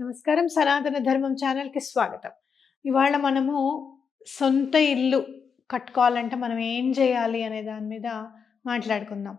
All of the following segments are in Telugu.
నమస్కారం. సనాతన ధర్మం ఛానల్కి స్వాగతం. ఇవాళ మనము సొంత ఇల్లు కట్టుకోవాలంటే మనం ఏం చేయాలి అనే దాని మీద మాట్లాడుకుందాం.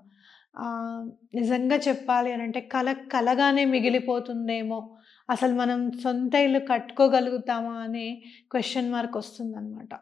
నిజంగా చెప్పాలి అని అంటే కల కలగానే మిగిలిపోతుందేమో. అసలు మనం సొంత ఇల్లు కట్టుకోగలుగుతామా అనే క్వశ్చన్ మార్క్ వస్తుందన్నమాట.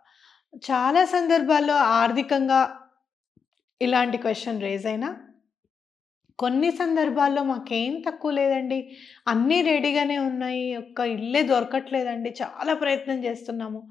చాలా సందర్భాల్లో ఆర్థికంగా ఇలాంటి క్వశ్చన్ రేజ్ అయినా కొన్ని సందర్భాల్లో మాకేం తక్కువ లేదండి. అన్నీ రెడీగానే ఉన్నాయి. ఒక్క ఇల్లే దొరకట్లేదండి. చాలా ప్రయత్నం చేస్తున్నాము.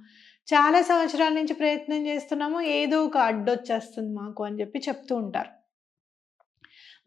చాలా సంవత్సరాల నుంచి ప్రయత్నం చేస్తున్నాము. ఏదో ఒక అడ్డొచ్చేస్తుంది మాకు అని చెప్పి చెప్తూ ఉంటారు.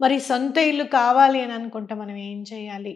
మరి సొంత ఇల్లు కావాలి అని అనుకుంటే మనం ఏం చేయాలి?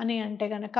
అని అంటే గనక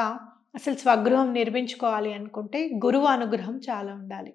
అసలు స్వగృహం నిర్మించుకోవాలి అనుకుంటే గురువు అనుగ్రహం చాలా ఉండాలి.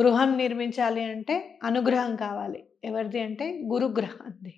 గృహం నిర్మించాలి అంటే అనుగ్రహం కావాలి. ఎవరిది అంటే గురుగ్రహంది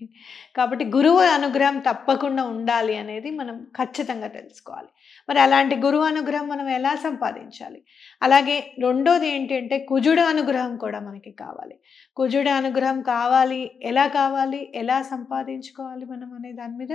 కాబట్టి గురువు అనుగ్రహం తప్పకుండా ఉండాలి అనేది మనం ఖచ్చితంగా తెలుసుకోవాలి. మరి అలాంటి గురువు అనుగ్రహం మనం ఎలా సంపాదించాలి? అలాగే రెండోది ఏంటి అంటే కుజుడు అనుగ్రహం కూడా మనకి కావాలి. కుజుడు అనుగ్రహం కావాలి ఎలా కావాలి ఎలా సంపాదించుకోవాలి మనం అనే దాని మీద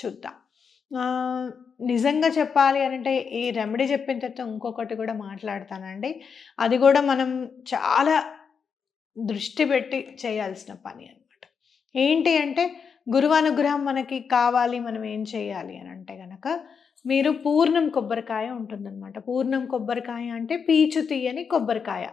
చూద్దాం. నిజంగా చెప్పాలి అని అంటే ఈ రెమెడీ చెప్పిన తర్వాత ఇంకొకటి కూడా మాట్లాడతానండి. అది కూడా మనం చాలా దృష్టి పెట్టి చేయాల్సిన పని అనమాట ఏంటి అంటే గురువానుగ్రహం మనకి కావాలి మనం ఏం చేయాలి అని అంటే కనుక మీరు పూర్ణం కొబ్బరికాయ ఉంటుందన్నమాట. పూర్ణం కొబ్బరికాయ అంటే పీచు తీయని కొబ్బరికాయ.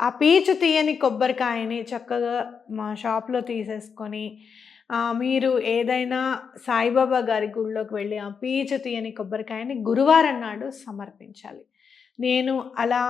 ఆ పీచు తీయని కొబ్బరికాయని చక్కగా మా షాప్లో తీసేసుకొని మీరు ఏదైనా సాయిబాబా గారి గుళ్ళోకి వెళ్ళి ఆ పీచు తీయని కొబ్బరికాయని గురువారం నాడు సమర్పించాలి. నేను అలా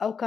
ఒక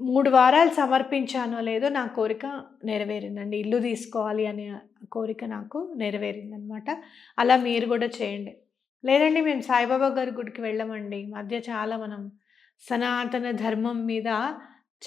మూడు వారాలు సమర్పించానో లేదో నా కోరిక నెరవేరిందండి. ఇల్లు తీసుకోవాలి అనే కోరిక నాకు నెరవేరిందనమాట. అలా మీరు కూడా చేయండి. లేదండి మేము సాయిబాబా గారి గుడికి వెళ్ళమండి. మధ్య చాలా మనం సనాతన ధర్మం మీద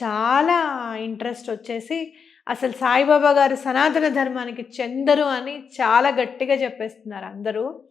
చాలా ఇంట్రెస్ట్ వచ్చేసి అసలు సాయిబాబా గారు సనాతన ధర్మానికి చెందరు అని చాలా గట్టిగా చెప్పేస్తున్నారు అందరూ.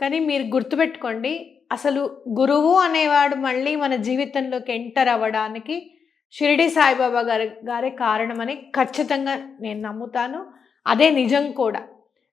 కానీ మీరు గుర్తుపెట్టుకోండి అసలు గురువు అనేవాడు మళ్ళీ మన జీవితంలోకి ఎంటర్ అవ్వడానికి షిరిడి సాయిబాబా గారి గారే కారణమని ఖచ్చితంగా నేను నమ్ముతాను. అదే నిజం కూడా.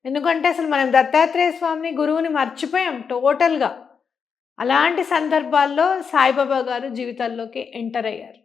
ఎందుకంటే అసలు మనం దత్తాత్రేయ స్వామిని గురువుని మర్చిపోయాం టోటల్గా. అలాంటి సందర్భాల్లో సాయిబాబా గారు జీవితాల్లోకి ఎంటర్ అయ్యారు.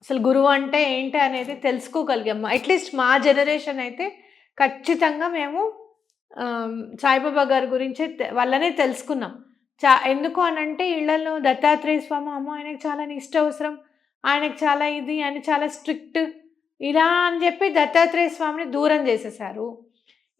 అసలు గురువు అంటే ఏంటి అనేది తెలుసుకోగలిగాం. అట్లీస్ట్ మా జనరేషన్ అయితే ఖచ్చితంగా మేము సాయిబాబా గారి గురించి తె- వల్లనే తెలుసుకున్నాం. చా ఎందుకు అని అంటే ఇళ్ళలో దత్తాత్రేయ స్వామి అమ్మ ఆయనకు చాలా నిష్ట అవసరం. ఆయనకు చాలా ఇది ఆయన చాలా స్ట్రిక్ట్. ఇలా అని చెప్పి దత్తాత్రేయ స్వామిని దూరం చేసేసారు.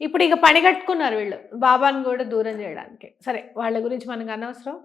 ఇప్పుడు ఇక పని కట్టుకున్నారు వీళ్ళు. బాబాని కూడా దూరం చేయడానికి. సరే వాళ్ళ గురించి మనకు అనవసరం.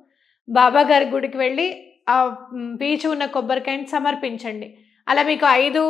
బాబా గారి గుడికి వెళ్ళి ఆ పీచు ఉన్న కొబ్బరికాయని సమర్పించండి. అలా మీకు ఐదు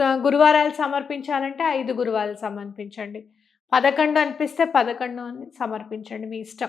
గురువారాలు సమర్పించాలంటే ఐదు గురువారాలు సమర్పించండి. పదకొండు అనిపిస్తే పదకొండు అని సమర్పించండి మీ ఇష్టం.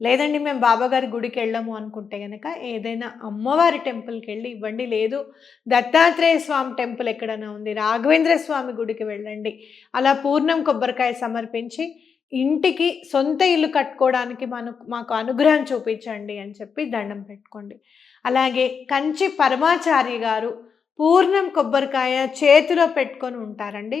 లేదండి మేము బాబాగారి గుడికి వెళ్ళాము అనుకుంటే కనుక ఏదైనా అమ్మవారి టెంపుల్కి వెళ్ళి ఇవ్వండి. లేదు దత్తాత్రేయ స్వామి టెంపుల్ ఎక్కడైనా ఉంది రాఘవేంద్ర స్వామి గుడికి వెళ్ళండి. అలా పూర్ణం కొబ్బరికాయ సమర్పించి ఇంటికి సొంత ఇల్లు కట్టుకోవడానికి మనకు మాకు అనుగ్రహం చూపించండి అని చెప్పి దండం పెట్టుకోండి. అలాగే కంచి పరమాచార్య గారు పూర్ణం కొబ్బరికాయ చేతిలో పెట్టుకొని ఉంటారండి.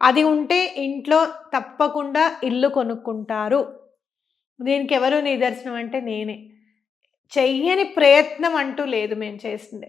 అది ఉంటే ఇంట్లో తప్పకుండా ఇల్లు కొనుక్కుంటారు. దీనికి ఎవరు నిదర్శనం అంటే నేనే. చెయ్యని ప్రయత్నం అంటూ లేదు మేము చేసింది.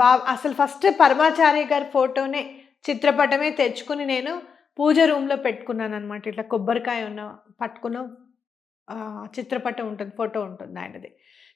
బా అసలు ఫస్ట్ పరమాచార్య గారి ఫోటోనే చిత్రపటమే తెచ్చుకుని నేను పూజ రూమ్లో పెట్టుకున్నాను అనమాట ఇట్లా కొబ్బరికాయ ఉన్న పట్టుకున్న చిత్రపటం ఉంటుంది ఫోటో ఉంటుంది ఆయనది.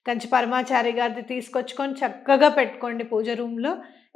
కంచి పరమాచారి గారిది తీసుకొచ్చుకొని చక్కగా పెట్టుకోండి పూజ రూమ్లో.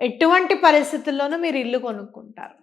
ఎటువంటి పరిస్థితుల్లోనూ మీరు ఇల్లు కొనుక్కుంటారు.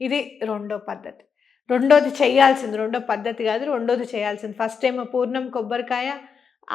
ఇది రెండో పద్ధతి. రెండోది చేయాల్సింది రెండో పద్ధతి కాదు రెండోది చేయాల్సింది. ఫస్ట్ ఏమో పూర్ణం కొబ్బరికాయ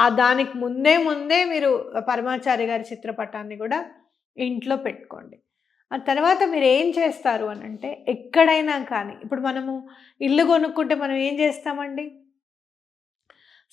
ఆ దానికి ముందే ముందే మీరు పరమాచారి గారి చిత్రపటాన్ని కూడా ఇంట్లో పెట్టుకోండి. ఆ తర్వాత మీరు ఏం చేస్తారు అని అంటే ఎక్కడైనా కానీ ఇప్పుడు మనము ఇల్లు కొనుక్కుంటే మనం ఏం చేస్తామండి?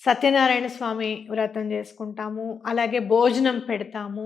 సత్యనారాయణ స్వామి వ్రతం చేసుకుంటాము అలాగే భోజనం పెడతాము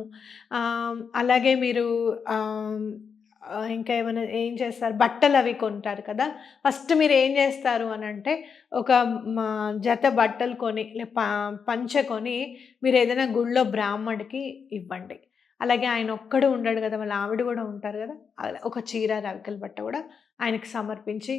అలాగే మీరు ఇంకా ఏమైనా ఏం చేస్తారు? బట్టలు అవి కొంటారు కదా? ఫస్ట్ మీరు ఏం చేస్తారు అని అంటే ఒక మా జత బట్టలు కొని ప- పంచ కొని మీరు ఏదైనా గుళ్ళో బ్రాహ్మడికి ఇవ్వండి. అలాగే ఆయన ఒక్కడు ఉండడు కదా వాళ్ళ ఆవిడ కూడా ఉంటారు కదా అలా ఒక చీర రవికల బట్ట కూడా ఆయనకి సమర్పించి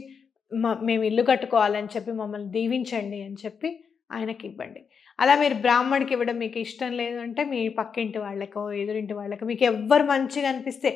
మ- మేము ఇల్లు కట్టుకోవాలని చెప్పి మమ్మల్ని దీవించండి అని చెప్పి ఆయనకి ఇవ్వండి. అలా మీరు బ్రాహ్మడికి ఇవ్వడం మీకు ఇష్టం లేదు అంటే మీ పక్కింటి వాళ్ళకో ఎదురింటి వాళ్ళకో మీకు ఎవ్వరు మంచిగా అనిపిస్తే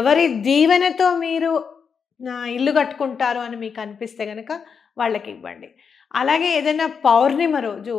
ఎవరి దీవెనతో మీరు ఇల్లు కట్టుకుంటారు అని మీకు అనిపిస్తే కనుక వాళ్ళకి ఇవ్వండి. అలాగే ఏదైనా పౌర్ణిమ రోజు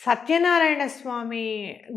సత్యనారాయణ స్వామి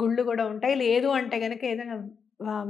గుళ్ళు కూడా ఉంటాయి. లేదు అంటే కనుక ఏదైనా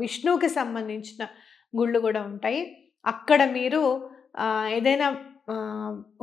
విష్ణువుకి సంబంధించిన గుళ్ళు కూడా ఉంటాయి. అక్కడ మీరు ఏదైనా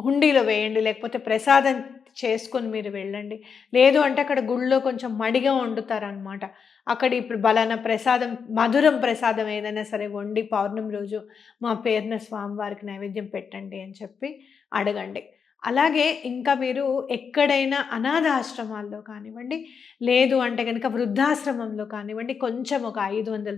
హుండీలో వేయండి లేకపోతే ప్రసాదం చేసుకొని మీరు వెళ్ళండి. లేదు అంటే అక్కడ గుళ్ళో కొంచెం మడిగా వండుతారనమాట. అక్కడ ఇప్పుడు బలానా ప్రసాదం మధురం ప్రసాదం ఏదైనా సరే వండి పౌర్ణమి రోజు మా పేరున స్వామివారికి నైవేద్యం పెట్టండి అని చెప్పి అడగండి. అలాగే ఇంకా మీరు ఎక్కడైనా అనాథాశ్రమాల్లో కానివ్వండి లేదు అంటే కనుక వృద్ధాశ్రమంలో కానివ్వండి కొంచెం ఒక ఐదు వందల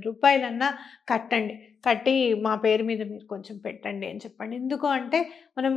రూపాయలన్నా కట్టండి. కట్టి మా పేరు మీద మీరు కొంచెం పెట్టండి అని చెప్పండి. ఎందుకు అంటే మనం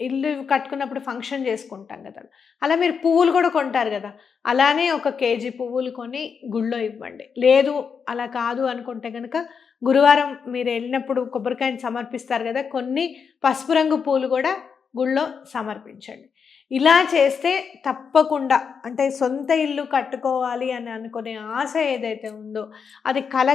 ఇల్లు కట్టుకున్నప్పుడు ఫంక్షన్ చేసుకుంటాం కదా. అలా మీరు పువ్వులు కూడా కొంటారు కదా. అలానే ఒక కేజీ పువ్వులు కొని గుళ్ళో ఇవ్వండి. లేదు అలా కాదు అనుకుంటే కనుక గురువారం మీరు వెళ్ళినప్పుడు కొబ్బరికాయని సమర్పిస్తారు కదా. కొన్ని పసుపు రంగు పూలు కూడా గుళ్ళో సమర్పించండి. ఇలా చేస్తే తప్పకుండా అంటే సొంత ఇల్లు కట్టుకోవాలి అని అనుకునే ఆశ ఏదైతే ఉందో అది కల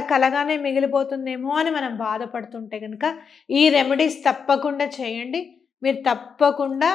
కలగానే మిగిలిపోతుందేమో అని మనం బాధపడుతుంటే కనుక ఈ రెమెడీస్ తప్పకుండా చేయండి. మీరు తప్పకుండా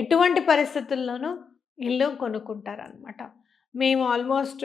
ఎటువంటి పరిస్థితుల్లోనూ ఇల్లు కొనుక్కుంటారనమాట మేము ఆల్మోస్ట్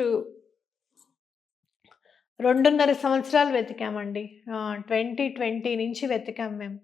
రెండున్నర సంవత్సరాలు వెతికామండి. ట్వంటీ ట్వంటీ నుంచి వెతికాం మేము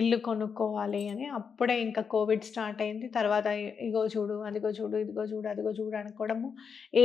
ఇల్లు కొనుక్కోవాలి అని. అప్పుడే ఇంకా కోవిడ్ స్టార్ట్ అయింది. తర్వాత ఇగో చూడు అదిగో చూడు ఇదిగో చూడు అదిగో చూడు అనుకోవడము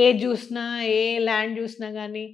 ఏ చూసినా ఏ ల్యాండ్ చూసినా కానీ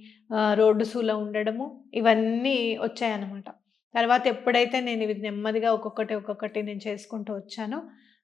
రోడ్డు సూలో ఉండడము ఇవన్నీ వచ్చాయన్నమాట. తర్వాత ఎప్పుడైతే నేను ఇవి నెమ్మదిగా ఒక్కొక్కటి ఒక్కొక్కటి నేను చేసుకుంటూ వచ్చానో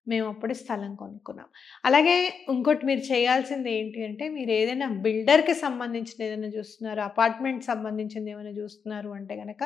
మేము అప్పుడు స్థలం కొనుక్కున్నాం. అలాగే ఇంకోటి మీరు చేయాల్సింది ఏంటి అంటే మీరు ఏదైనా బిల్డర్కి సంబంధించిన ఏదైనా చూస్తున్నారు? అపార్ట్మెంట్ సంబంధించింది ఏమైనా చూస్తున్నారు అంటే కనుక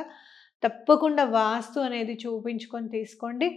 తప్పకుండా వాస్తు అనేది చూపించుకొని తీసుకోండి.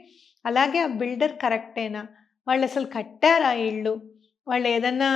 అలాగే ఆ బిల్డర్ కరెక్టేనా? వాళ్ళు అసలు కట్టారా ఇల్లు? వాళ్ళు ఏదన్నా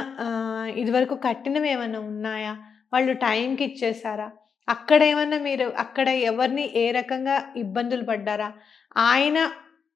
ఇదివరకు కట్టినవి ఏమైనా ఉన్నాయా? వాళ్ళు టైంకి ఇచ్చేసారా? అక్కడ ఏమన్నా మీరు అక్కడ ఎవరిని ఏ రకంగా ఇబ్బందులు పడ్డారా? ఆయన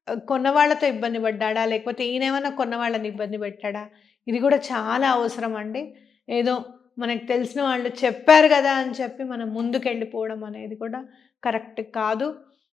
ఆ, కొన్న వాళ్ళతో ఇబ్బంది పడ్డాడా? లేకపోతే ఈయన ఏమైనా కొన్న వాళ్ళని ఇబ్బంది పెట్టాడా? ఇది కూడా చాలా అవసరం అండి. ఏదో మనకు తెలిసిన వాళ్ళు చెప్పారు కదా అని చెప్పి మనం ముందుకెళ్ళిపోవడం అనేది కూడా కరెక్ట్ కాదు.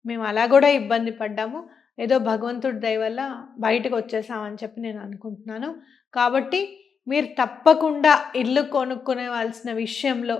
మేము అలా కూడా ఇబ్బంది పడ్డాము. ఏదో భగవంతుడి దయ వల్ల బయటకు వచ్చేసామని చెప్పి నేను అనుకుంటున్నాను. కాబట్టి మీరు తప్పకుండా ఇల్లు కొనుక్కునేవాల్సిన విషయంలో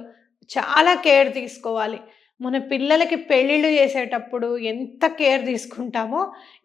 చాలా కేర్ తీసుకోవాలి. మన పిల్లలకి పెళ్ళిళ్ళు చేసేటప్పుడు ఎంత కేర్ తీసుకుంటామో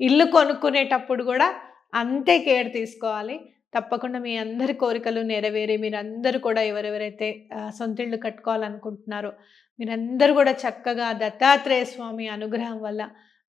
ఇల్లు కొనుక్కునేటప్పుడు కూడా అంతే కేర్ తీసుకోవాలి. తప్పకుండా మీ అందరి కోరికలు నెరవేరి మీరందరూ కూడా ఎవరెవరైతే సొంతిళ్ళు సొంత ఇల్లు కట్టుకోవాలనుకుంటున్నారో మీరందరూ కూడా చక్కగా దత్తాత్రేయ స్వామి అనుగ్రహం వల్ల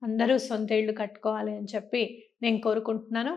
అందరూ సొంత ఇల్లు కట్టుకోవాలి అని చెప్పి నేను కోరుకుంటున్నాను.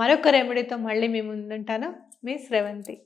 మరొక రెమెడీతో మళ్ళీ మీ ముందుంటాను. మీ శ్రవంతి.